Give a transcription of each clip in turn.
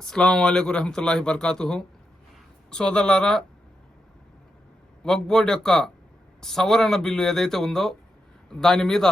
అస్సలం అయికు రహమతుల్లాహి బర్కాతుహు. సోదరులారా వక్ బోర్డ్ యొక్క సవరణ బిల్లు ఏదైతే ఉందో దాని మీద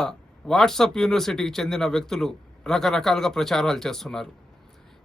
వాట్సాప్ యూనివర్సిటీకి చెందిన వ్యక్తులు రకరకాలుగా ప్రచారాలు చేస్తున్నారు.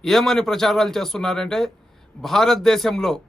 ఏమని ప్రచారాలు చేస్తున్నారంటే భారతదేశంలో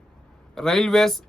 రైల్వేస్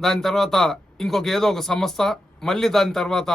దాని తర్వాత ఇంకొక ఏదో ఒక సంస్థ మళ్ళీ దాని తర్వాత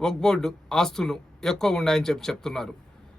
వక్ బోర్డు ఆస్తులు ఎక్కువ ఉన్నాయని చెప్పి చెప్తున్నారు.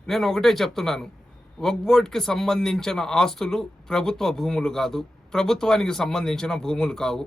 నేను ఒకటే చెప్తున్నాను. వక్ సంబంధించిన ఆస్తులు ప్రభుత్వ భూములు కాదు ప్రభుత్వానికి సంబంధించిన భూములు కావు.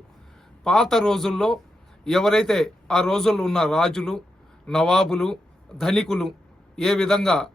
పాత రోజుల్లో ఎవరైతే ఆ రోజుల్లో ఉన్న రాజులు నవాబులు ధనికులు ఏ విధంగా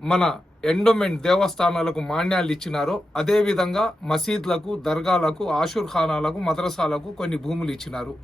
మన ఎండోమెంట్ దేవస్థానాలకు మాన్యాలు ఇచ్చినారో అదేవిధంగా మసీద్లకు దర్గాలకు ఆషుర్ఖానాలకు మదరసాలకు మద్రసాలకు కొన్ని భూములు ఇచ్చినారు.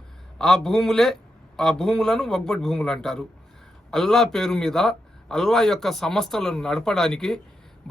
ఆ భూములే ఆ భూములను వగ్బట్ భూములు అంటారు. అల్లా పేరు మీద అల్లా యొక్క సంస్థలను నడపడానికి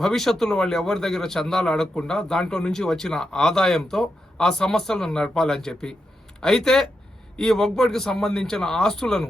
భవిష్యత్తులో వాళ్ళు ఎవరి దగ్గర చందాలు అడగకుండా దాంట్లో నుంచి వచ్చిన ఆదాయంతో ఆ సంస్థలను నడపాలని చెప్పి. అయితే ఈ ఒగ్బడికి సంబంధించిన ఆస్తులను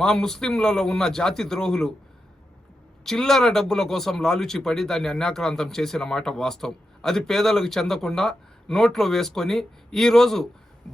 మా ముస్లింలలో ఉన్న జాతి ద్రోహులు చిల్లర డబ్బుల కోసం లాలుచిపడి దాన్ని అన్యాక్రాంతం చేసిన మాట వాస్తవం. అది పేదలకు చెందకుండా నోట్లో వేసుకొని ఈరోజు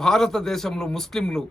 భారతదేశంలో ముస్లింలు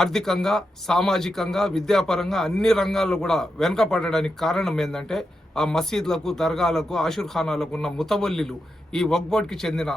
ఆర్థికంగా సామాజికంగా విద్యాపరంగా అన్ని రంగాల్లో కూడా వెనుకపడడానికి కారణం ఏంటంటే ఆ మసీద్లకు దర్గాలకు ఆషుర్ఖానాలకు ఉన్న ముతవల్లిలు ఈ వక్బోర్డ్కి చెందిన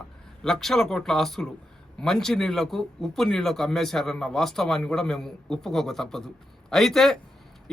లక్షల కోట్ల ఆస్తులు మంచి నీళ్ళకు ఉప్పు నీళ్ళకు అమ్మేశారన్న వాస్తవాన్ని కూడా మేము ఒప్పుకోక తప్పదు. అయితే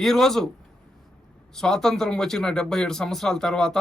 ఈరోజు స్వాతంత్రం వచ్చిన డెబ్బై ఏడు సంవత్సరాల తర్వాత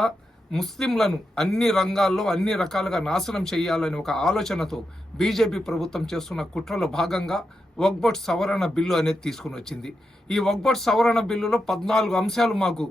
ముస్లింలను అన్ని రంగాల్లో అన్ని రకాలుగా నాశనం చేయాలని ఒక ఆలోచనతో బీజేపీ ప్రభుత్వం చేస్తున్న కుట్రలో భాగంగా వగ్బోట్ సవరణ బిల్లు అనేది తీసుకుని వచ్చింది. ఈ వగ్బోట్ సవరణ బిల్లులో పద్నాలుగు అంశాలు మాకు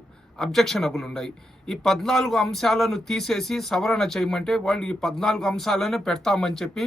అబ్జెక్షనబుల్ ఉన్నాయి ఈ పద్నాలుగు అంశాలను తీసేసి సవరణ చేయమంటే వాళ్ళు ఈ పద్నాలుగు అంశాలనే పెడతామని చెప్పి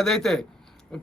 ఏదైతే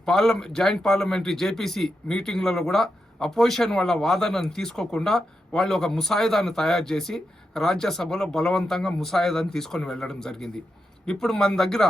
పార్లమెంట్ జాయింట్ పార్లమెంటరీ జేపీసీ మీటింగ్లలో కూడా అపోజిషన్ వాళ్ళ వాదనను తీసుకోకుండా వాళ్ళు ఒక ముసాయిదాను తయారు చేసి రాజ్యసభలో బలవంతంగా ముసాయిదాన్ని తీసుకొని వెళ్ళడం జరిగింది. ఇప్పుడు మన దగ్గర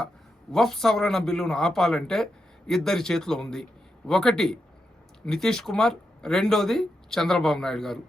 వఫ్ సవరణ బిల్లును ఆపాలంటే ఇద్దరి చేతిలో ఉంది. ఒకటి నితీష్ కుమార్ రెండోది చంద్రబాబు నాయుడు గారు.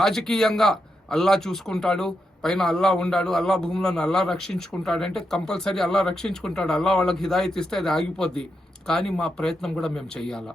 రాజకీయంగా అల్లా చూసుకుంటాడు పైన అల్లా ఉండాడు అల్లా భూములను అల్లా రక్షించుకుంటాడంటే కంపల్సరీ అల్లా రక్షించుకుంటాడు. అల్లా వాళ్ళకి హిదాయత్ ఇస్తే అది ఆగిపోద్ది. కానీ మా ప్రయత్నం కూడా మేము చెయ్యాలా?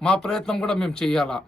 మా ప్రయత్నం కూడా మేము చెయ్యాలా?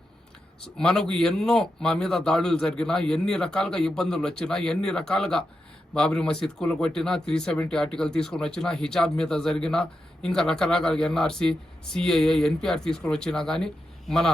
మనకు ఎన్నో మా మీద దాడులు జరిగినా ఎన్ని రకాలుగా ఇబ్బందులు వచ్చినా ఎన్ని రకాలుగా బాబ్రీ మసీద్ కూలగొట్టినా త్రీ సెవెంటీ ఆర్టికల్ తీసుకొని వచ్చినా హిజాబ్ మీద జరిగినా ఇంకా రకరకాల ఎన్ఆర్సీ సిఏఏ ఎన్పిఆర్ తీసుకొని వచ్చినా కానీ మన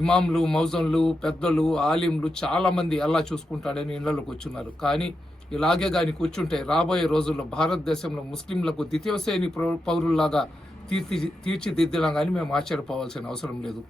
ఇమాంలు మౌజన్లు పెద్దలు ఆలింలు చాలా మంది అలా చూసుకుంటాడని ఇళ్ళలోకి వచ్చున్నారు. కానీ ఇలాగే కానీ కూర్చుంటే రాబోయే రోజుల్లో భారతదేశంలో ముస్లింలకు ద్వితీయ శ్రేణి పౌరుల్లాగా తీర్చి తీర్చిదిద్దినా కానీ మేము ఆశ్చర్యపోవాల్సిన అవసరం లేదు.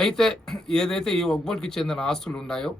అయితే ఏదైతే ఈ ఒక్బోట్కి చెందిన ఆస్తులు ఉన్నాయో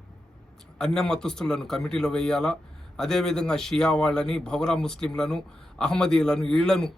అన్య మతస్థులను కమిటీలో వేయాలా? అదేవిధంగా షియా వాళ్ళని భవరా ముస్లింలను అహ్మదీలను వీళ్ళను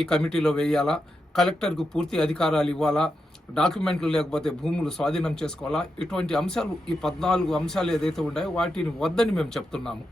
ఈ కమిటీలో వేయాలా? కలెక్టర్కు పూర్తి అధికారాలు ఇవ్వాలా? డాక్యుమెంట్లు లేకపోతే భూములు స్వాధీనం చేసుకోవాలా? ఇటువంటి అంశాలు ఈ పద్నాలుగు అంశాలు ఏదైతే ఉన్నాయో వాటిని వద్దని మేము చెప్తున్నాము.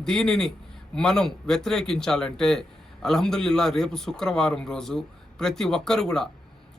దీనిని మనం వ్యతిరేకించాలంటే అల్హమ్దుల్లా రేపు శుక్రవారం రోజు ప్రతి ఒక్కరు కూడా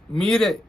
మీరే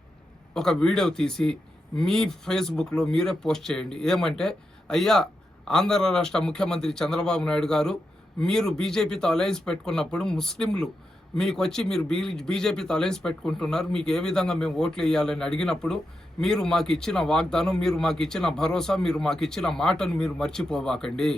ఒక వీడియో తీసి మీ ఫేస్బుక్లో మీరే పోస్ట్ చేయండి. ఏమంటే అయ్యా ఆంధ్ర రాష్ట్ర ముఖ్యమంత్రి చంద్రబాబు నాయుడు గారు మీరు బీజేపీతో అలయన్స్ పెట్టుకున్నప్పుడు ముస్లింలు మీకు వచ్చి మీరు బీ బీజేపీతో అలయన్స్ పెట్టుకుంటున్నారు మీకు ఏ విధంగా మేము ఓట్లు వేయాలని అడిగినప్పుడు మీరు మాకు ఇచ్చిన వాగ్దానం మీరు మాకు ఇచ్చిన భరోసా మీరు మాకు ఇచ్చిన మాటను మీరు మర్చిపోవాకండి.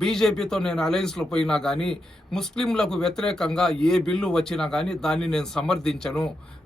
బీజేపీతో నేను అలయన్స్లో పోయినా కానీ ముస్లింలకు వ్యతిరేకంగా ఏ బిల్లు వచ్చినా కానీ దాన్ని నేను సమర్థించను.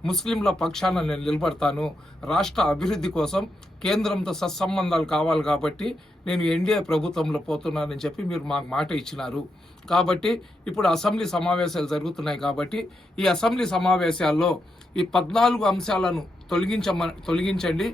ముస్లింల పక్షాన నేను నిలబడతాను. రాష్ట్ర అభివృద్ధి కోసం కేంద్రంతో సత్సంబంధాలు కావాలి కాబట్టి నేను ఎన్డీఏ ప్రభుత్వంలో పోతున్నానని చెప్పి మీరు మాకు మాట ఇచ్చినారు. కాబట్టి ఇప్పుడు అసెంబ్లీ సమావేశాలు జరుగుతున్నాయి కాబట్టి ఈ అసెంబ్లీ సమావేశాల్లో ఈ పద్నాలుగు అంశాలను తొలగించమ తొలగించండి.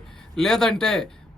లేదంటే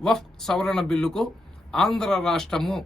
వఫ్ సవరణ బిల్లుకు ఆంధ్ర రాష్ట్రము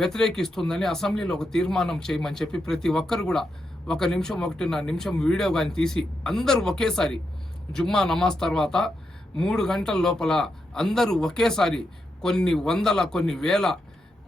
వ్యతిరేకిస్తుందని అసెంబ్లీలో ఒక తీర్మానం చేయమని చెప్పి ప్రతి ఒక్కరు కూడా ఒక నిమిషం ఒకటిన్నర నిమిషం వీడియో కానీ తీసి అందరూ ఒకేసారి జుమ్మా నమాజ్ తర్వాత మూడు గంటల లోపల అందరూ ఒకేసారి కొన్ని వందల కొన్ని వేల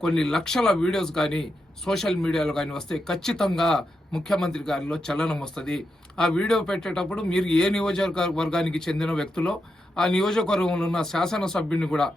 కొన్ని లక్షల వీడియోస్ కానీ సోషల్ మీడియాలో కానీ వస్తే ఖచ్చితంగా ముఖ్యమంత్రి గారిలో చలనం వస్తుంది. ఆ వీడియో పెట్టేటప్పుడు మీరు ఏ నియోజకవర్గానికి చెందిన వ్యక్తులో ఆ నియోజకవర్గంలో ఉన్న శాసనసభ్యుని కూడా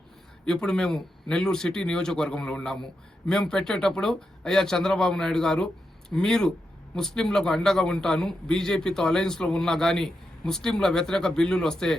ఇప్పుడు మేము నెల్లూరు సిటీ నియోజకవర్గంలో ఉన్నాము. మేము పెట్టేటప్పుడు అయ్యా చంద్రబాబు నాయుడు గారు మీరు ముస్లింలకు అండగా ఉంటాను బీజేపీతో అలయన్స్లో ఉన్నా కానీ ముస్లింల వ్యతిరేక బిల్లులు వస్తే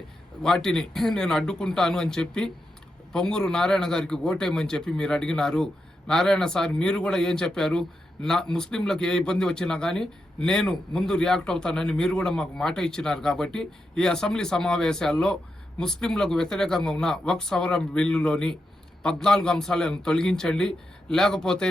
వాటిని నేను అడ్డుకుంటాను అని చెప్పి పొంగూరు నారాయణ గారికి ఓటేయమని చెప్పి మీరు అడిగినారు. నారాయణ సార్ మీరు కూడా ఏం చెప్పారు? నా ముస్లింలకు ఏ ఇబ్బంది వచ్చినా కానీ నేను ముందు రియాక్ట్ అవుతానని మీరు కూడా మాకు మాట ఇచ్చినారు కాబట్టి ఈ అసెంబ్లీ సమావేశాల్లో ముస్లింలకు వ్యతిరేకంగా ఉన్న వక్ సవరం బిల్లులోని పద్నాలుగు అంశాలను తొలగించండి. లేకపోతే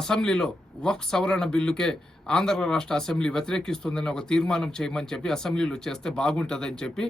అసెంబ్లీలో వక్ సవరణ బిల్లుకే ఆంధ్ర రాష్ట్ర అసెంబ్లీ వ్యతిరేకిస్తుందని ఒక తీర్మానం చేయమని చెప్పి అసెంబ్లీలో చేస్తే బాగుంటుందని చెప్పి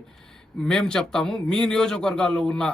మేము చెప్తాము. మీ నియోజకవర్గాల్లో ఉన్న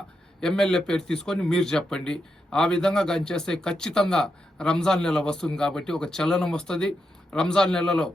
ఎమ్మెల్యే పేరు తీసుకొని మీరు చెప్పండి. ఆ విధంగా కానీ చేస్తే ఖచ్చితంగా రంజాన్ నెల వస్తుంది కాబట్టి ఒక చలనం వస్తుంది. రంజాన్ నెలలో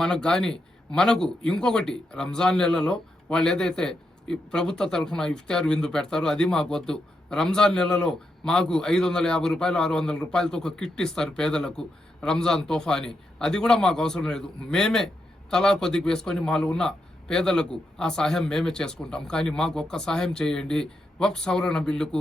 మనకు కానీ మనకు ఇంకొకటి రంజాన్ నెలలో వాళ్ళు ఏదైతే ఈ ప్రభుత్వ తరఫున ఇఫ్తార్ విందు పెడతారో అది మాకు వద్దు. రంజాన్ నెలలో మాకు ఐదు వందల యాభై రూపాయలు ఆరు వందల రూపాయలతో ఒక కిట్ ఇస్తారు పేదలకు రంజాన్ తోఫా అని అది కూడా మాకు అవసరం లేదు. మేమే తలా కొద్దికి వేసుకొని మాలో ఉన్న పేదలకు ఆ సహాయం మేమే చేసుకుంటాం. కానీ మాకు ఒక్క సహాయం చేయండి. వక్ సవరణ బిల్లుకు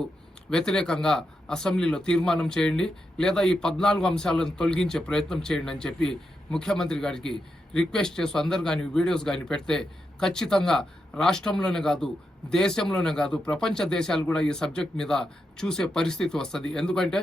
వ్యతిరేకంగా అసెంబ్లీలో తీర్మానం చేయండి లేదా ఈ పద్నాలుగు అంశాలను తొలగించే ప్రయత్నం చేయండి అని చెప్పి ముఖ్యమంత్రి గారికి రిక్వెస్ట్ చేస్తూ అందరు కానీ వీడియోస్ కానీ పెడితే ఖచ్చితంగా రాష్ట్రంలోనే కాదు దేశంలోనే కాదు ప్రపంచ దేశాలు కూడా ఈ సబ్జెక్ట్ మీద చూసే పరిస్థితి వస్తుంది. ఎందుకంటే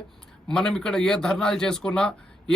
మనం ఇక్కడ ఏ ధర్నాలు చేసుకున్నా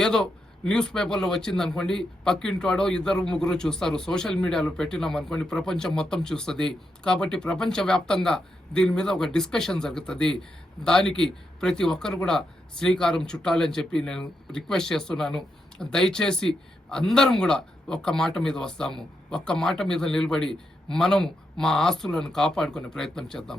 ఏదో న్యూస్ పేపర్లో వచ్చింది అనుకోండి పక్కింటాడో ఇద్దరు ముగ్గురు చూస్తారు. సోషల్ మీడియాలో పెట్టినాం అనుకోండి ప్రపంచం మొత్తం చూస్తుంది. కాబట్టి ప్రపంచవ్యాప్తంగా దీని మీద ఒక డిస్కషన్ జరుగుతుంది. దానికి ప్రతి ఒక్కరు కూడా శ్రీకారం చుట్టాలని చెప్పి నేను రిక్వెస్ట్ చేస్తున్నాను. దయచేసి అందరం కూడా ఒక్క మాట మీద వస్తాము. ఒక్క మాట మీద నిలబడి మనం మా ఆస్తులను కాపాడుకునే ప్రయత్నం చేద్దాం.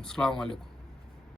అస్సలం